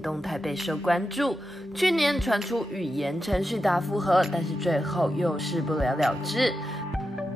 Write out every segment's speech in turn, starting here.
动态备受关注。去年传出语言程序大复合，但是最后又是不了了之。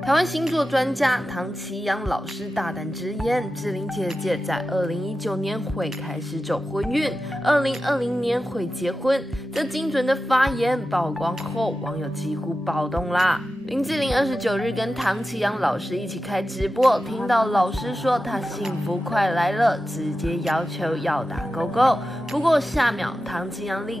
台湾星座专家唐奇阳老师大胆直言，志玲姐姐在二零一九年会开始走婚运，二零二零年会结婚。这精准的发言曝光后，网友几乎暴动啦。林志玲二十九日跟唐奇阳老师一起开直播，听到老师说他幸福快来了，直接要求要打勾勾。不过下秒唐奇阳立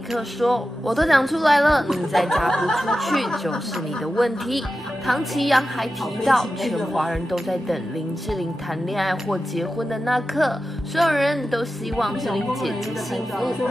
刻说：“我都讲出来了，你再答不出去就是你的问题。”唐奇阳还提到，全华人都在等林志玲谈恋爱或结婚的那刻，所有人都希望志玲姐姐幸福。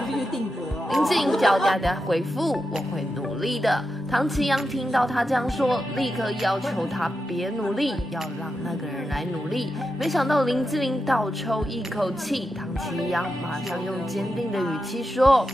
林志玲叫大家回复：“我会努力的。”唐奇阳听到他这样说，立刻要求他别努力，要让那个人来努力。没想到林志玲倒抽一口气，唐奇阳马上用坚定的语气说：“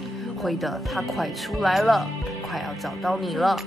会的，他快出来了，快要找到你了。”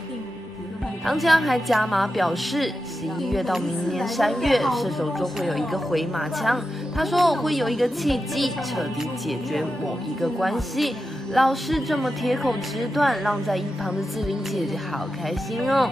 唐强还加码表示，十一月到明年三月，射手座会有一个回马枪。他说会有一个契机，彻底解决某一个关系。老师这么铁口直断，让在一旁的志玲姐姐好开心哦。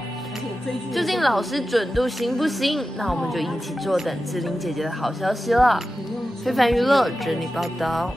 究竟老师准度行不行？那我们就一起坐等志玲姐姐的好消息了。非凡娱乐整理报道。